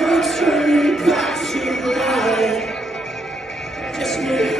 that you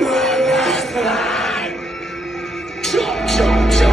one last time. Jump, jump, jump.